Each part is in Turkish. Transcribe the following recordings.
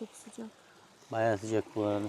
çok sıcak. Bayağı sıcak bu arada.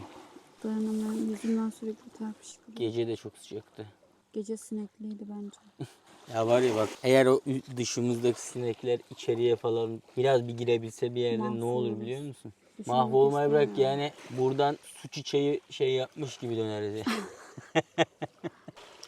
Dayanamıyorum. Yüzümden sürekli ter fışkırıyor. Gece de çok sıcaktı. Gece sinekliydi bence. Ya var ya bak eğer o dışımızdaki sinekler içeriye falan biraz bir girebilse bir yerden ne olur biliyor musun? Mahvolmayı bırak istemiyorum. yani buradan su çiçeği şey yapmış gibi döneriz.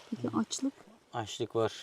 Peki açlık? Açlık var.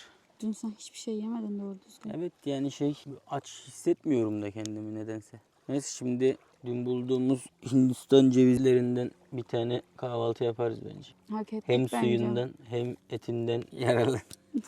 Dün sen hiçbir şey yemedin doğru düzgün. Evet yani şey aç hissetmiyorum da kendimi nedense. Neyse şimdi dün bulduğumuz Hindistan cevizlerinden bir tane kahvaltı yaparız bence. Hak ettik Hem bence. suyundan hem etinden yararlı.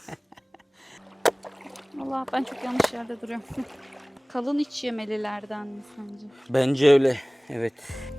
Allah ben çok yanlış yerde duruyorum. Kalın iç yemelilerden mi sence? Bence öyle. Evet.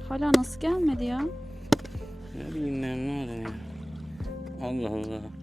Hala nasıl gelmedi ya? Ne bileyim ben ne Allah. Allah.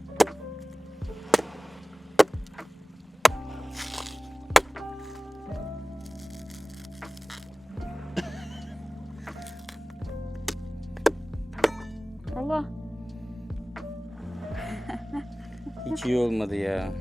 Hiç iyi olmadı ya.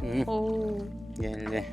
Hı, Oo. geldi.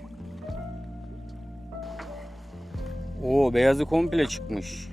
Oo beyazı komple çıkmış.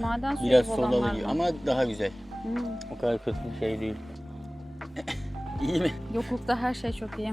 Maden suyu Biraz olanlar gibi ama daha güzel. Hmm. O kadar kötü bir şey değil. iyi mi? Yoklukta her şey çok iyi.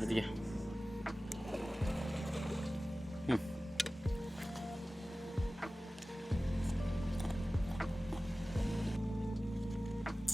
Hadi gel.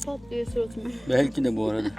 Pat diye suratıma. Belki de bu arada.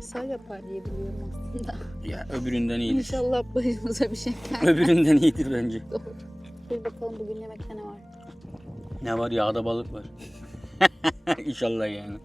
Sal yapar diye biliyorum aslında. Ya öbüründen iyidir. İnşallah başımıza bir şey gelmez. Öbüründen iyidir bence. Dur bakalım bugün yemekte ne var? Ne var yağda balık var. İnşallah yani.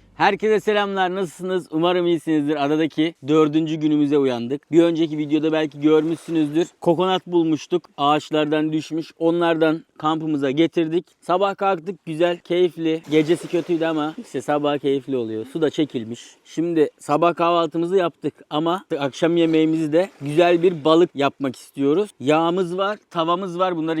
Herkese selamlar. Nasılsınız? Umarım iyisinizdir. Adadaki dördüncü günümüze uyandık. Bir önceki videoda belki görmüşsünüzdür. Kokonat bulmuştuk. Ağaçlardan düşmüş. Onlardan kampımıza getirdik. Sabah kalktık. Güzel, keyifli. Gecesi kötüydü ama işte sabah keyifli oluyor. Su da çekilmiş. Şimdi sabah kahvaltımızı yaptık ama akşam yemeğimizi de güzel bir balık yapmak istiyoruz. Yağımız var, tavamız var. Bunları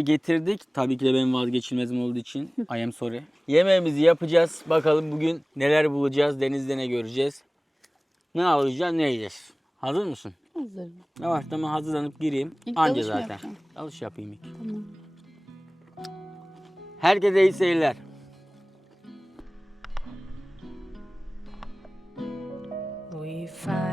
getirdik. Tabii ki de benim vazgeçilmezim olduğu için. I am sorry. Yemeğimizi yapacağız. Bakalım bugün neler bulacağız, denizde ne göreceğiz. Ne alacağız, ne yiyeceğiz. Hazır mısın? Hazırım. Yavaştan hazırlanıp gireyim. İlk Anca dalış mı zaten. yapacaksın? Alış yapayım ilk. Tamam. Herkese iyi seyirler.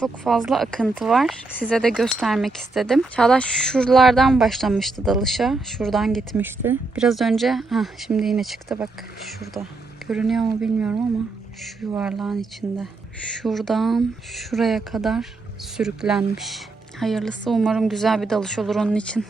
Çok fazla akıntı var. Size de göstermek istedim. Çağdaş şuralardan başlamıştı dalışa. Şuradan gitmişti. Biraz önce, ha şimdi yine çıktı bak şurada. Görünüyor mu bilmiyorum ama şu yuvarlağın içinde. Şuradan şuraya kadar sürüklenmiş. Hayırlısı umarım güzel bir dalış olur onun için.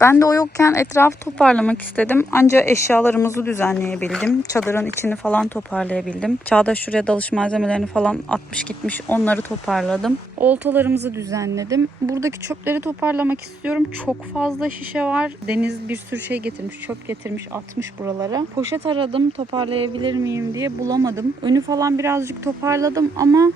Ben de o yokken etrafı toparlamak istedim. Ancak eşyalarımızı düzenleyebildim. Çadırın içini falan toparlayabildim. Çağdaş şuraya dalış malzemelerini falan atmış gitmiş. Onları toparladım. Oltalarımızı düzenledim. Buradaki çöpleri toparlamak istiyorum. Çok fazla şişe var. Deniz bir sürü şey getirmiş. Çöp getirmiş. Atmış buralara. Poşet aradım toparlayabilir miyim diye bulamadım. Önü falan birazcık toparladım ama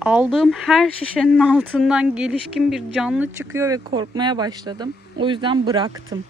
aldığım her şişenin altından gelişkin bir canlı çıkıyor ve korkmaya başladım. O yüzden bıraktım.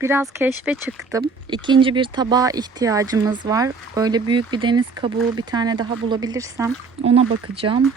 Biraz keşfe çıktım. İkinci bir tabağa ihtiyacımız var. Böyle büyük bir deniz kabuğu bir tane daha bulabilirsem ona bakacağım.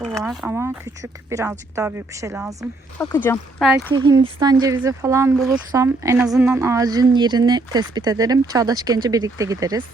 Bu var ama küçük birazcık daha büyük bir şey lazım. Bakacağım. Belki Hindistan cevizi falan bulursam en azından ağacın yerini tespit ederim. Çağdaş Genç'e birlikte gideriz.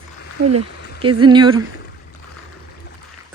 Öyle geziniyorum.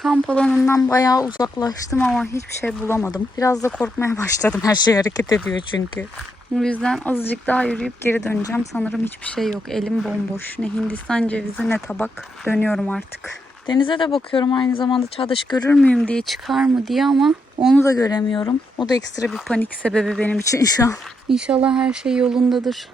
Kamp alanından bayağı uzaklaştım ama hiçbir şey bulamadım. Biraz da korkmaya başladım. Her şey hareket ediyor çünkü. O yüzden azıcık daha yürüyüp geri döneceğim. Sanırım hiçbir şey yok. Elim bomboş. Ne Hindistan cevizi ne tabak. Dönüyorum artık. Denize de bakıyorum aynı zamanda çağdaş görür müyüm diye çıkar mı diye ama onu da göremiyorum. O da ekstra bir panik sebebi benim için an. İnşallah her şey yolundadır.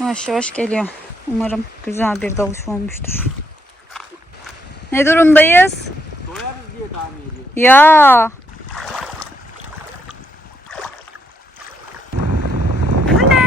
Yavaş yavaş geliyor. Umarım güzel bir dalış olmuştur. Ne durumdayız? Doyarız diye tahmin ediyorum. Ya. Bu ne?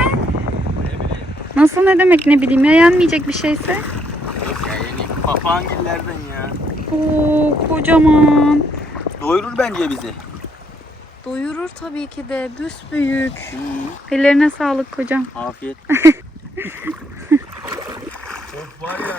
Nasıl ne demek ne bileyim ya yenmeyecek bir şeyse. Ya yeni papağangillerden ya. Oo kocaman. Doyurur bence bizi. Doyurur tabii ki de büyük. Ellerine sağlık kocam. Afiyet. of var ya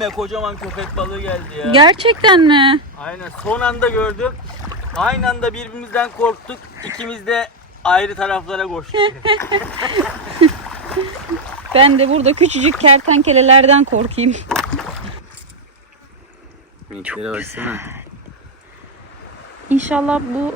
dibime kocaman köpek balığı geldi ya. Gerçekten mi? Aynen son anda gördüm. Aynı anda birbirimizden korktuk. İkimiz de ayrı taraflara koştuk. Ben de burada küçücük kertenkelelerden korkayım. Renklere baksana. İnşallah bu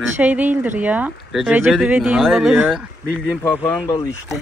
Ne? şey değildir ya. Recep, Recep? İvedik'in Hayır balığı. ya. Bildiğin papağan balığı işte.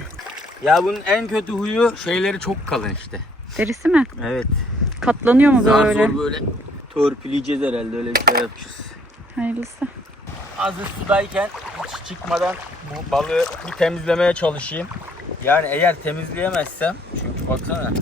Ya bunun en kötü huyu şeyleri çok kalın işte. Derisi mi? Evet. Katlanıyor mu Zar böyle? zor böyle torpileyeceğiz herhalde öyle bir şey yapacağız. Hayırlısı. Hazır sudayken hiç çıkmadan bu balığı bir temizlemeye çalışayım. Yani eğer temizleyemezsem çünkü baksana.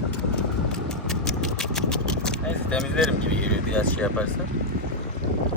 Neyse temizlerim gibi geliyor biraz şey yaparsam.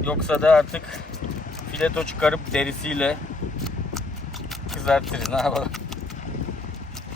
Yoksa da artık fileto çıkarıp derisiyle kızartırız ne yapalım.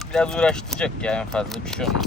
Biraz uğraştıracak yani fazla bir şey olmaz.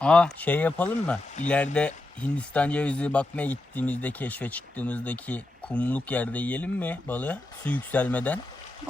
Aa şey yapalım mı? İleride Hindistan cevizi bakmaya gittiğimizde keşfe çıktığımızdaki kumluk yerde yiyelim mi balığı? Su yükselmeden.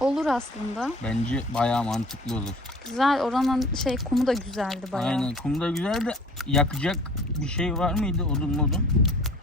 Olur aslında. Bence bayağı mantıklı olur. Güzel oranın şey kumu da güzeldi bayağı. Aynen kum da güzel de yakacak bir şey var mıydı odun modun?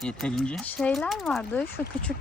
Yeterince. Şeyler vardı şu küçük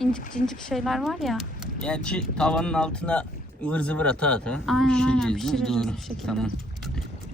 incik cincik şeyler var ya. Gerçi tavanın altına ıvır zıvır ata ata Aynen, aynen, pişireceğiz değil mi? pişireceğiz Doğru. bir şekilde. Tamam.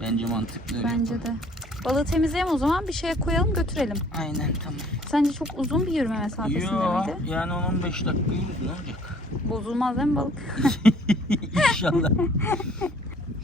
Bence mantıklı öyle Bence yapalım. de. Balığı temizleyelim o zaman bir şeye koyalım götürelim. Aynen tamam. Sence çok uzun bir yürüme mesafesinde Yo, miydi? yani 10-15 dakika yürürüz ne olacak? Bozulmaz değil mi balık? İnşallah.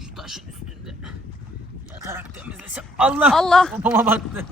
Şu taşın üstünde yatarak temizlesem. Allah! Allah! Popoma battı.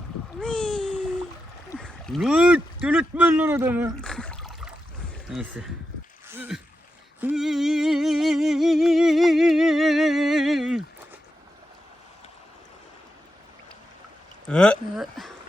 Lüt! Delirtmeyin lan adamı. Neyse.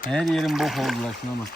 Her yerim bok oldular şuna bak.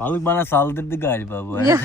Balık bana saldırdı galiba bu arada. Ya,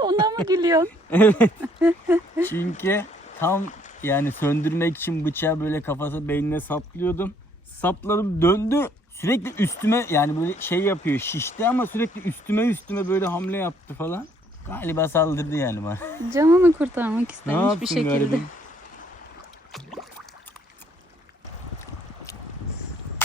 Ona mı gülüyorsun? Çünkü tam yani söndürmek için bıçağı böyle kafası beynine saplıyordum. Sapladım döndü. Sürekli üstüme yani böyle şey yapıyor şişti ama sürekli üstüme üstüme böyle hamle yaptı falan. Galiba saldırdı yani bana. Canını kurtarmak istemiş bir şekilde. garibim?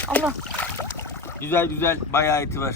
Allah. Güzel güzel bayağı eti var.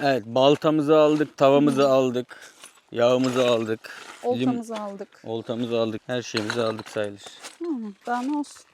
Evet baltamızı aldık, tavamızı aldık, yağımızı aldık. Oltamızı aldık. Oltamızı aldık. Her şeyimizi aldık sayılır. Hı, daha ne olsun.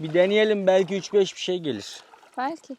Bir deneyelim belki 3-5 bir şey gelir. Belki.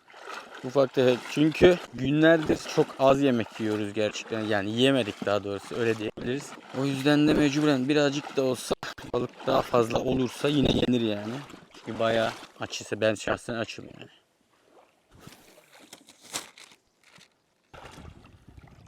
Ufak tefek. Çünkü günlerdir çok az yemek yiyoruz gerçekten. Yani yiyemedik daha doğrusu öyle diyebiliriz. O yüzden de mecburen birazcık da olsa balık daha fazla olursa yine yenir yani. Çünkü bayağı aç ise ben şahsen açım yani.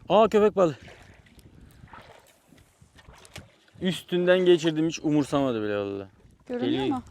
Aa köpek balığı. Üstünden geçirdim hiç umursamadı bile vallahi. Görünüyor Geliyor. mu?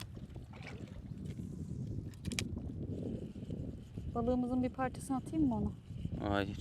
Balığımızın bir parçasını atayım mı ona? Hayır.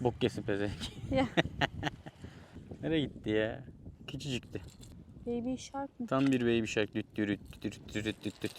Bok yesin pezevenk. Ya. Nereye gitti ya? Küçücüktü. Baby shark mı? Tam bir baby shark. Düt dürüt dürüt dürüt düt düt.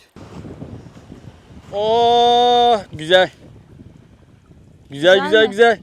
Oo, güzel. Güzel Güzel güzel mi? güzel.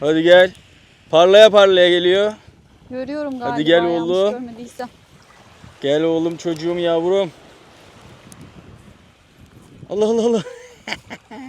Hadi gel. Parlaya parlaya geliyor. Görüyorum galiba. Hadi gel yanlış oğlum. görmediysem. Gel oğlum çocuğum yavrum. Allah Allah Allah.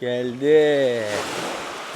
Geldi.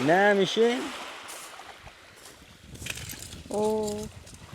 Neymişin? Oo.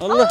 Allah.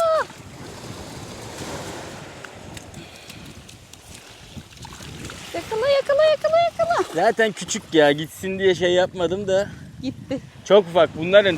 Yakala yakala yakala yakala. Zaten küçük ya gitsin diye şey yapmadım da. Gitti. Çok ufak bunların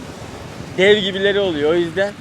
dev gibileri oluyor o yüzden.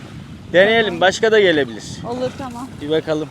Deneyelim başka da gelebilir. Olur tamam. Bir bakalım.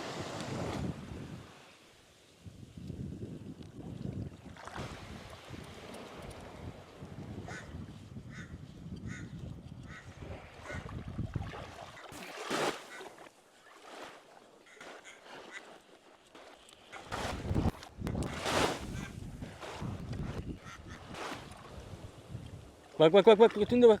Bak bak bak bak götünde bak.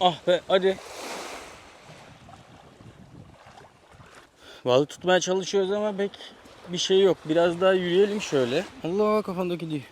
Ah be hadi. Balık tutmaya çalışıyoruz ama pek bir şey yok. Biraz daha yürüyelim şöyle. Allah kafamdaki diyor.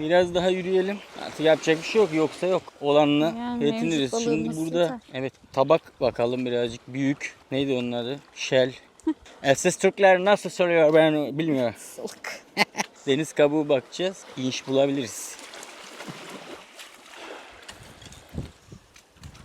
Biraz daha yürüyelim. Artık yapacak bir şey yok. Yoksa yok. Olanla Yani yetiniriz. Şimdi burada yeter. evet tabak bakalım birazcık büyük. Neydi onun adı? Shell. E, Siz Türkler nasıl soruyor ben bilmiyorum. Salık. Deniz kabuğu bakacağız. İş bulabiliriz.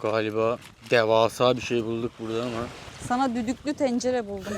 Galiba devasa bir şey bulduk burada ama. Sana düdüklü tencere buldum.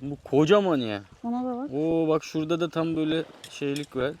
Bu kocaman ya. Ona da bak. Oo bak şurada da tam böyle şeylik var.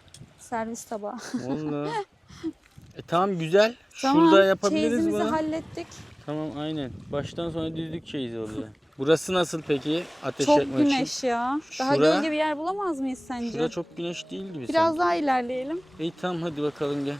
Servis tabağı. Vallahi. e tamam güzel. tamam. Şurada yapabiliriz bunu. hallettik. Tamam aynen. Baştan sona düzdük çeyizi oldu. Burası nasıl peki? Ateş Çok yakmak için. güneş ya. Daha Şura- gölge bir yer bulamaz mıyız sence? Şurada çok güneş değil gibi Biraz sanki. daha ilerleyelim. İyi tamam hadi bakalım gel.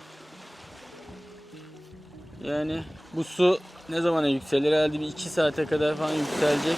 Yani bu su ne zamana yükselir? Herhalde bir iki saate kadar falan yükselecek.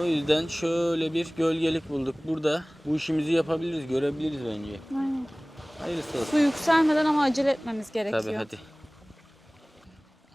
O yüzden şöyle bir gölgelik bulduk. Burada bu işimizi yapabiliriz, görebiliriz bence. Aynen. Hayırlısı olsun. Su yükselmeden ama acele etmemiz gerekiyor. Tabii hadi.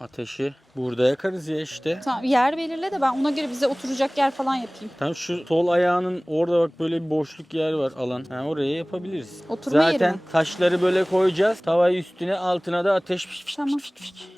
Ateşi burada yakarız ya işte. Tamam yer belirle de ben ona göre bize oturacak yer falan yapayım. Tam şu sol ayağının orada bak böyle bir boşluk yer var alan. Ha, oraya yapabiliriz. Oturma yeri Zaten taşları böyle koyacağız. Tavayı üstüne altına da ateş. Piş, piş, Tamam. piş, piş, piş.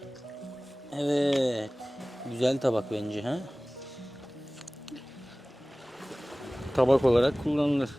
Evet. Güzel tabak bence ha. Tabak olarak kullanılır.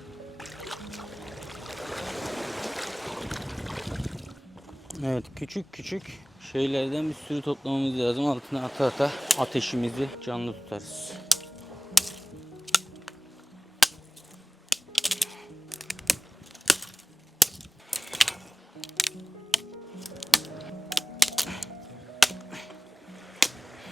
Evet küçük küçük şeylerden bir sürü toplamamız lazım. Altına ata ata ateşimizi canlı tutarız.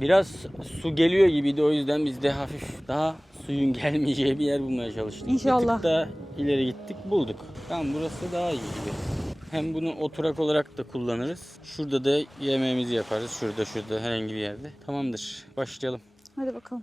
Biraz su geliyor gibiydi o yüzden biz de hafif daha suyun gelmeyeceği bir yer bulmaya çalıştık. Bir İnşallah. tık daha ileri gittik bulduk. Tamam burası daha iyi gibi. Hem bunu oturak olarak da kullanırız. Şurada da yemeğimizi yaparız. Şurada şurada herhangi bir yerde. Tamamdır. Başlayalım. Hadi bakalım.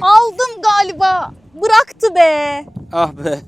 Aldım galiba. Bıraktı be. Ah be.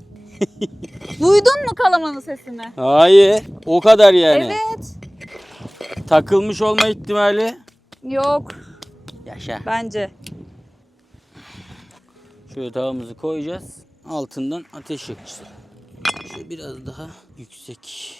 Duydun mu kalamanın sesini? Hayır. O kadar yani. Evet. Takılmış olma ihtimali. Yok. Yaşa. Bence. Şöyle tavamızı koyacağız. Altından ateş yakacağız. Şöyle biraz daha yüksek.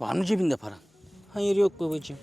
Var mı cebinde paran? Hayır yok babacığım.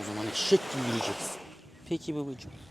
O zaman eşek gibi yürüyeceksin. Peki babacığım.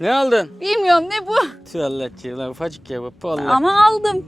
Ne aldın? Bilmiyorum ne bu. Tüh Allah lan ufacık ya bu Allah. Ama aldım.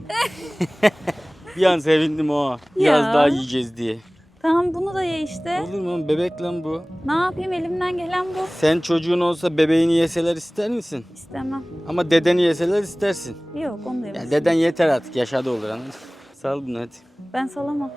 Bir an sevindim o. Biraz Ya. daha yiyeceğiz diye. Tamam bunu da ye işte. Olur mu? Bebek lan bu. Ne yapayım elimden gelen bu. Sen çocuğun olsa bebeğini yeseler ister misin? İstemem. Ama dedeni yeseler istersin. Yok onu da yemez. Ya deden yeter artık. Yaşadı olur anladın mı? Sal bunu hadi. Ben salamam.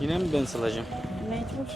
Yine mi ben salacağım? Mecbur.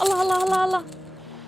Allah Allah Allah Allah.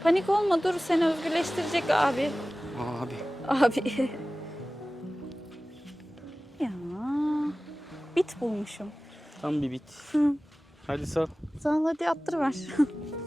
Panik olma dur seni özgürleştirecek abi. Abi. Abi. ya. Bit bulmuşum. Tam bir bit. Hı. Hadi sal. Sağ ol hadi attırıver.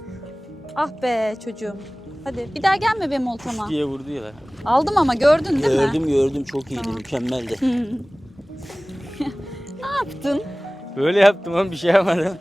ah be çocuğum. Hadi bir daha gelme benim oltama. diye vurdu ya. Aldım ama gördün değil mi? Gördüm gördüm çok iyiydi mükemmeldi. Ne yaptın? Böyle yaptım ama bir şey yapmadım.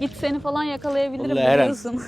Git seni falan yakalayabilirim Vallahi her an. biliyorsun.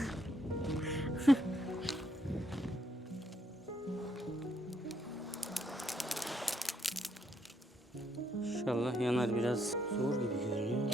İnşallah yanar biraz. Zor gibi görünüyor.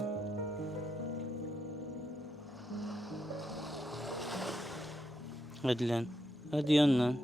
Hadi lan. Hadi yan lan.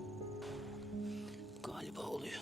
Galiba oluyor.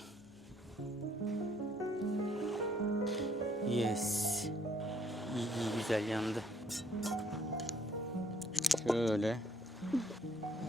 Yes. İyi iyi güzel yandı. Şöyle.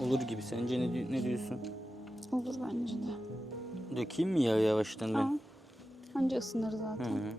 Olur gibi. Sence ne, ne diyorsun? Olur bence de. Dökeyim mi yağı yavaştan ben? Tamam. Anca ısınır Hı zaten. hı.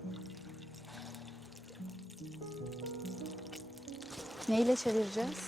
Neyle çevireceğiz?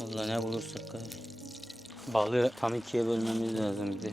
Vallahi ne bulursak gayet. Balığı tam ikiye bölmemiz lazım bir de.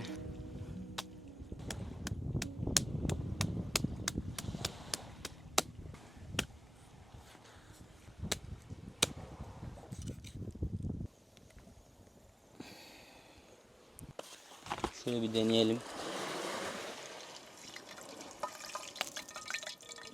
Şöyle bir deneyelim.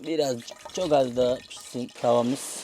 Biraz çok az daha pişsin tavamız.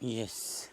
Yes.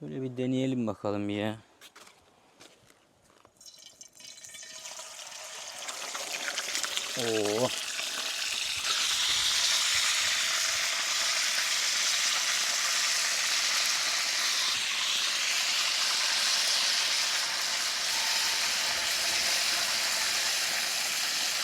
Şöyle bir deneyelim bakalım ya. Oo.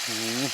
Hmm.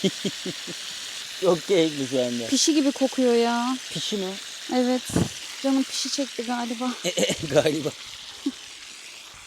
Çok keyifli şu anda. Pişi gibi kokuyor ya. Pişi mi? Evet. Canım pişi çekti galiba. Galiba.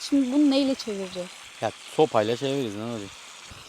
Şimdi bunu neyle çevireceğiz? Ya sopayla çeviririz ne?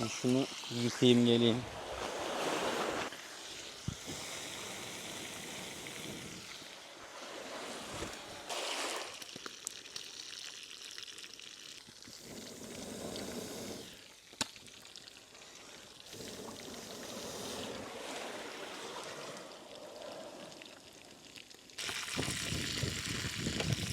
Ben şunu yıkayayım geleyim.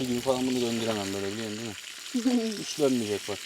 ...12 gün falan bunu döndüremem böyle biliyorsun değil mi? Hiç dönmeyecek bak.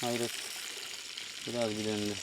Hayret. Biraz bir döndü.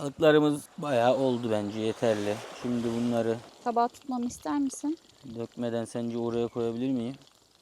Balıklarımız bayağı oldu bence yeterli. Şimdi bunları Tabağa tutmamı ister misin? dökmeden sence oraya koyabilir miyim?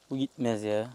Bu gitmez ya.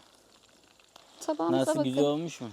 Tabağımıza Nasıl bakın. güzel olmuş mu?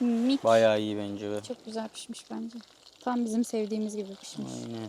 Mik. Bayağı iyi bence be. Çok güzel pişmiş bence. Tam bizim sevdiğimiz gibi pişmiş. Aynen.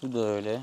Şu da öyle.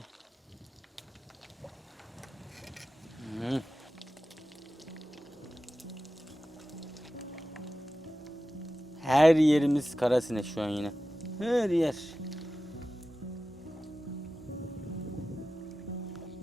Her yerimiz karasine şu an yine. Her yer.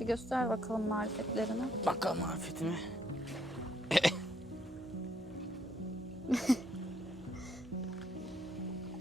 Bir göster bakalım marifetlerini. Bakalım marifetime.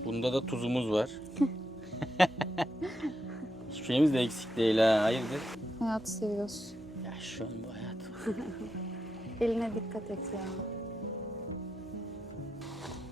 Bunda da tuzumuz var. Hiçbir şeyimiz de eksik değil ha. Hayırdır? Hayatı seviyoruz. Ya şu an bu hayat. Eline dikkat et ya.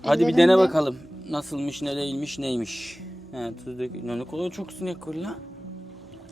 Hadi bir dene bakalım. Nasılmış, ne değilmiş, neymiş. He, tuz dök. Ne kadar çok sinek var lan.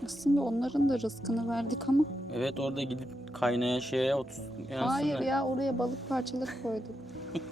Aslında onların da rızkını verdik ama. Evet orada gidip kaynayan şeye yansın Hayır ya oraya balık parçaları koyduk.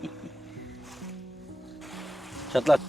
Çatlat.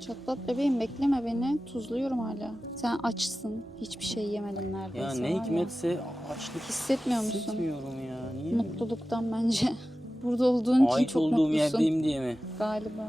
Çatlat bebeğim bekleme beni. Tuzluyorum hala. Sen açsın. Hiçbir şey yemedin neredeyse. Ya ne hikmetse açlık Hissetmiyor musun? hissetmiyorum ya. Niye? Mutluluktan bence. Burada olduğun için Ait çok olduğum mutlusun. yerdeyim diye mi? Galiba.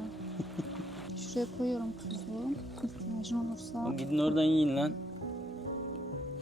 Şuraya koyuyorum tuzlu. İhtiyacın olursa. Oğlum Gidin oradan yiyin lan.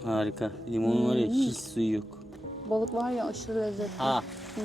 Harika. Limon var ya Hmm. hiç suyu yok. Balık var ya aşırı lezzetli. Ha. Hmm.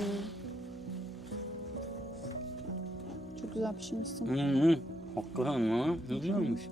Çok güzel pişirmişsin. Hı hı. Hakikaten lan. Ne güzelmiş.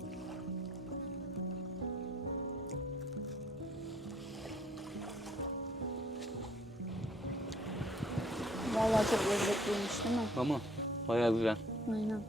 Vallahi çok lezzetliymiş değil mi? Ama bayağı güzel. Aynen.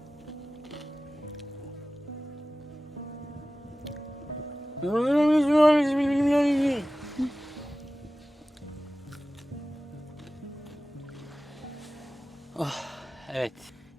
Evet.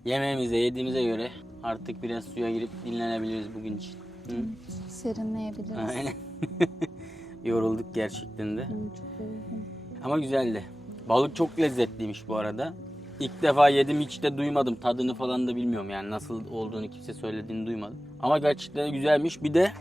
Yemeğimizi yediğimize göre artık biraz suya girip dinlenebiliriz bugün için. Hı? Serinleyebiliriz. Aynen. Yorulduk gerçekten de. Ama güzeldi. Balık çok lezzetliymiş bu arada. İlk defa yedim hiç de duymadım. Tadını falan da bilmiyorum yani nasıl olduğunu kimse söylediğini duymadım. Ama gerçekten güzelmiş. Bir de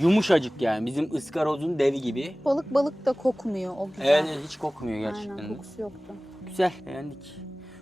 yumuşacık yani bizim ıskarozun devi gibi. Balık balık da kokmuyor o güzel. Evet hiç kokmuyor gerçekten Aynen kokusu yoktu. Güzel beğendik.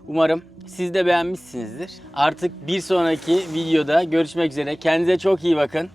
Umarım siz de beğenmişsinizdir. Artık bir sonraki videoda görüşmek üzere. Kendinize çok iyi bakın.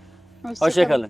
Hoşça Hoşçakalın.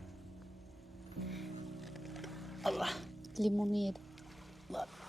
Limonu yedim.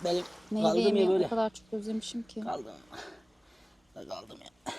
Benim Meyve kaldım ya yemeyi böyle. o kadar çok özlemişim ki. Kaldım. Kaldım ya.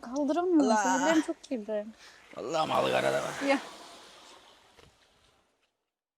Kaldıramıyorum. Allah. Sinirlerim çok kirli. Vallahi malı arada var. Ya